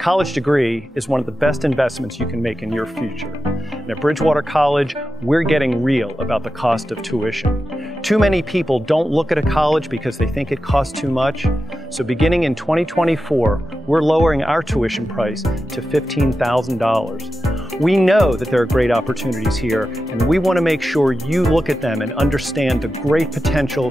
college degree is one of the best investments you can make in your future. And at Bridgewater College, we're getting real about the cost of tuition. Too many people don't look at a college because they think it costs too much. So beginning in 2024, we're lowering our tuition price to $15,000. We know that there are great opportunities here, and we want to make sure you look at them and understand the great potential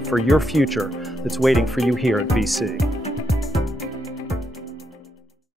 for your future that's waiting for you here at BC.